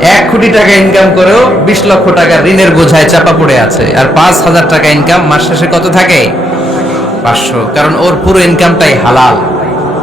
এক কোটি টাকা ইনকাম করেও বিশ লক্ষ টাকা ঋণের বোঝায় চাপা পড়ে আছে। আর পাঁচ হাজার টাকা ইনকাম মাস শেষে কত থাকে? পাঁচশো। কারণ ওর পুরো ইনকামটাই হালাল।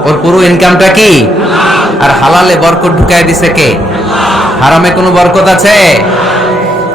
ওর পুরো ইনকামটা কি? আর হালালে বরকত ঢুকায় দিছে কে? হারামে কোনো বরকত আছে?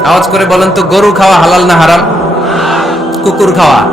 আওয়াজ করে বলেন তো, গরু খাওয়া হালাল না হারাম? কুকুর খাওয়া?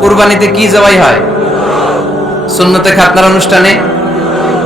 কুরবানিতে কি জবাই হয়? সুন্নতে খাতনার অনুষ্ঠানে?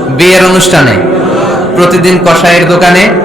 বিয়ের অনুষ্ঠানে? প্রতিদিন কষাইয়ের দোকানে?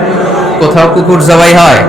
কোথাও কুকুর জবাই হয়?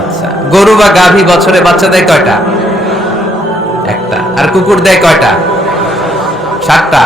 আচ্ছা গরু বা গাভী বছরে বাচ্চা দেয় কয়টা? একটা। আর কুকুর দেয় কয়টা? সাতটা।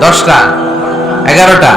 দশটা। এগারোটা।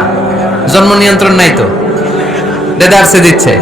জন্ম নিয়ন্ত্রণ নাই তো? দেদারসে দিচ্ছে।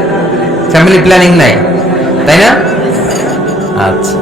ফ্যামিলি প্ল্যানিং নাই। তাই না? আচ্ছা।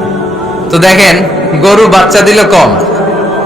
তো দেখেন, গরু বাচ্চা দিল কম,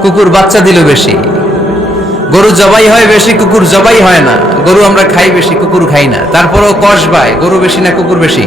কুকুর বাচ্চা দিল বেশি। গরু জবাই হয় বেশি, কুকুর জবাই হয় না। গরু আমরা খাই বেশি, কুকুর খাই না। তারপরেও কষ বায় গরু বেশি না কুকুর বেশি?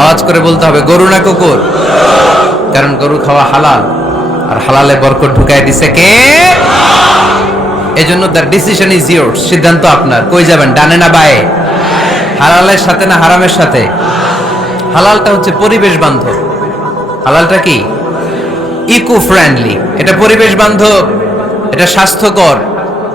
আওয়াজ করে বলতে হবে, গরু না কুকুর? কারণ গরু খাওয়া হালাল, আর হালালে বরকত ঢুকাই দিছে কে? এজন্য দ্য ডিসিশন ইজ ইয়োর্স সিদ্ধান্ত আপনার। কই যাবেন, ডানে না বায়ে? হালালের সাথে না হারামের সাথে? হালালটা হচ্ছে পরিবেশ বান্ধব। হালালটা কি? ইকো ফ্রেন্ডলি এটা পরিবেশ বান্ধব, এটা স্বাস্থ্যকর,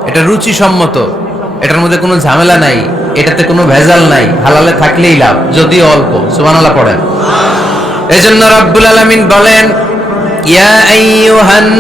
এটা রুচিসম্মত। এটার মধ্যে কোনো ঝামেলা নাই, এটাতে কোনো ভেজাল নাই, হালালে থাকলেই লাভ, যদি অল্প, সুবহানাল্লাহ পড়েন। এজন্য রব্বুল আলামিন বলেন, ইয়া আইয়ুহান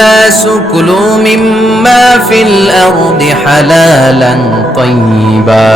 নাস কুলু মিম্মা ফিল আরদি হালালান তাইয়্যিবা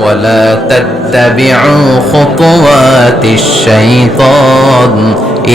ওয়ালা তাত্তাবি'উ খুতুওয়াতিশ শাইতান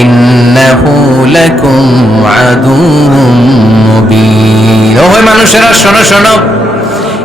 ইন্নাহু লাকুম আদুউম মুবিন। ও মানুষেরা, শোনো শোনো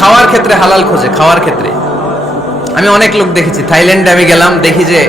খাওয়ার ক্ষেত্রে হালাল খোঁজে, খাওয়ার ক্ষেত্রে। আমি অনেক লোক দেখেছি, থাইল্যান্ডে আমি গেলাম, দেখি যে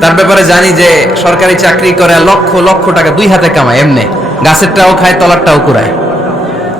তার ব্যাপারে জানি যে সরকারি চাকরি করে লক্ষ লক্ষ টাকা দুই হাতে কামায়, এমনি। গাছেরটাও খায়, তলারটাও কুড়ায়।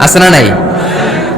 আছে না নাই?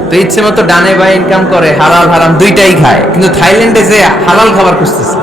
তো ইচ্ছে মতো ডানে বা ইনকাম করে, হালাল, হারাম, দুইটাই খায়। কিন্তু থাইল্যান্ডে যে হালাল খাবার খুঁজতেছে,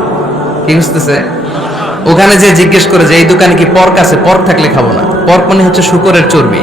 কি খুঁজতেছে? ওখানে যে জিজ্ঞেস করে যে, এই দোকানে কি পর্ক আছে? পর্ক থাকলে খাব না। পর্ক মানে হচ্ছে শুকরের চর্বি।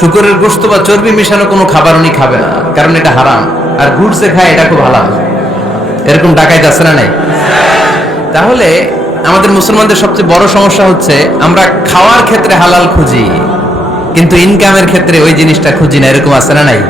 শুকরের গোস্ত বা চর্বি মিশানো কোনো খাবার উনি খাবে না। কারণ এটা হারাম। আর ঘুরছে, খায়, এটা খুব হালাল। এরকম ডাকাইত আছে না নাই? তাহলে আমাদের মুসলমানদের সবচেয়ে বড় সমস্যা হচ্ছে, আমরা খাওয়ার ক্ষেত্রে হালাল খুঁজি, কিন্তু ইনকামের ক্ষেত্রে ওই জিনিসটা খুঁজি না। এরকম আছে না নাই?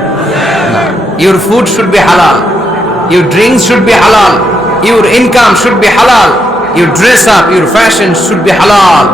Your food should be halal your drinks should be halal your income should be halal your dress up your fashion should be halal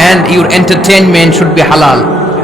and your entertainment should be halal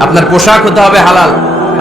আপনার পোশাক হতে হবে হালাল।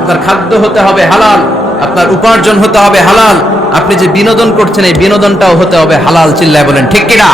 আপনার খাদ্য হতে হবে হালাল। আপনার উপার্জন হতে হবে হালাল। আপনি যে বিনোদন করছেন, এই বিনোদনটাও হতে হবে হালাল, চিল্লায় বলেন, ঠিক কিনা?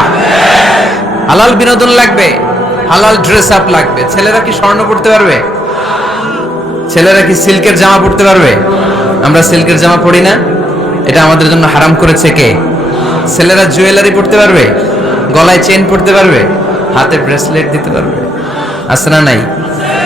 হালাল বিনোদন লাগবে, হালাল ড্রেস আপ লাগবে। ছেলেরা কি স্বর্ণ পড়তে পারবে? ছেলেরা কি সিল্কের জামা পড়তে পারবে? আমরা সিল্কের জামা পরি না। এটা আমাদের জন্য হারাম করেছে কে? ছেলেরা জুয়েলারি পড়তে পারবে? গলায় চেন পড়তে পারবে? হাতে ব্রেসলেট দিতে পারবে? আছে না নাই?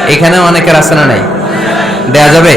এখানেও অনেকের আছে না নাই? দেয়া যাবে?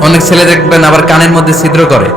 অনেক ছেলে দেখবেন আবার কানের মধ্যে ছিদ্র করে।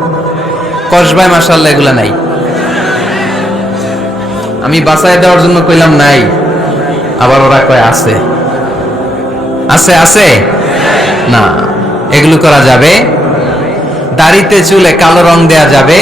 কসবায় মাসাল্লাহ এগুলা নাই। আমি বাসায় দেওয়ার জন্য কইলাম, নাই। আবার ওরা কয়, আছে। আছে আছে? না। এগুলো করা যাবে? দাড়িতে চুলে কালো রং দেয়া যাবে?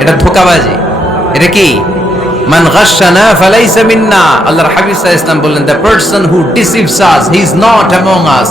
এটা ধোকাবাজি। এটা কি? মান গাশানা ফালাইসা মিন্না। আল্লাহর হাবিব সাল্লাল্লাহু আলাইহি বললেন the person who deceives us he is not among us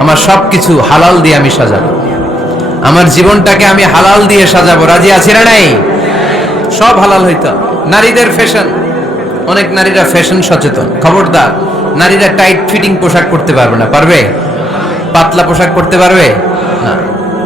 আমার সব কিছু হালাল দিয়ে আমি সাজাবো। আমার জীবনটাকে আমি হালাল দিয়ে সাজাবো। রাজি আছি না নাই? সব হালাল হইতো। নারীদের ফ্যাশন অনেক নারীরা ফ্যাশন সচেতন। খবরদার। নারীরা টাইট ফিটিং পোশাক পরতে পারবে না। পারবে? পাতলা পোশাক পরতে পারবে? না।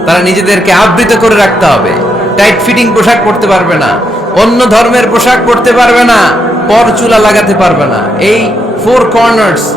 তারা নিজেদেরকে আবৃত করে রাখতে হবে। টাইট ফিটিং পোশাক পরতে পারবে না। অন্য ধর্মের পোশাক পরতে পারবে না। পর চুলা লাগাতে পারবে না। এই ফোর কর্নার্স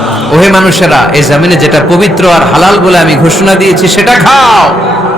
ওহে মানুষেরা, এই জমিনে যেটা পবিত্র আর হালাল বলে আমি ঘোষণা দিয়েছি, সেটা খাও।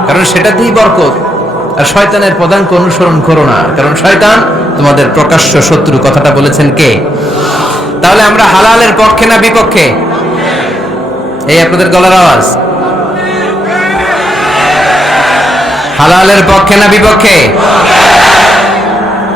কারণ সেটাতেই বরকত। আর শয়তানের পদাঙ্ক অনুসরণ করো না। কারণ শয়তান তোমাদের প্রকাশ্য শত্রু। কথাটা বলেছেন কে? তাহলে আমরা হালালের পক্ষে না বিপক্ষে? এই আপনাদের গলার আওয়াজ। হালালের পক্ষে না বিপক্ষে?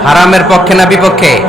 হারামের পক্ষে না বিপক্ষে?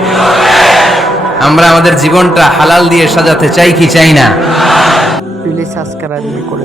আমরা আমাদের জীবনটা হালাল দিয়ে সাজাতে চাই কি চাই না? প্লিজ সাবস্ক্রাইব করে